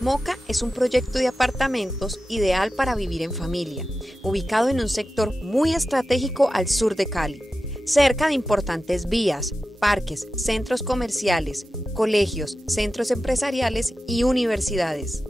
Moca es un proyecto de apartamentos ideal para vivir en familia, ubicado en un sector muy estratégico al sur de Cali, cerca de importantes vías, parques, centros comerciales, colegios, centros empresariales y universidades.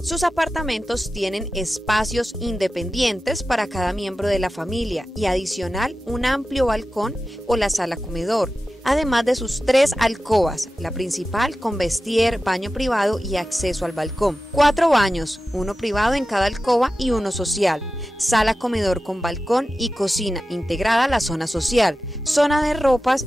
Sus apartamentos tienen espacios independientes para cada miembro de la familia y adicional un amplio balcón o la sala comedor, además de sus tres alcobas, la principal con vestier, baño privado y acceso al balcón. Cuatro baños, uno privado en cada alcoba y uno social. Sala comedor con balcón y cocina integrada a la zona social. Zona de ropas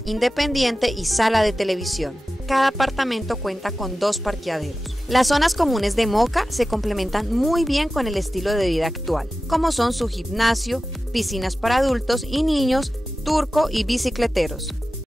independiente y sala de televisión. Cada apartamento cuenta con dos parqueaderos. Las zonas comunes de Moca se complementan muy bien con el estilo de vida actual, como son su gimnasio, piscinas para adultos y niños, turco y bicicleteros.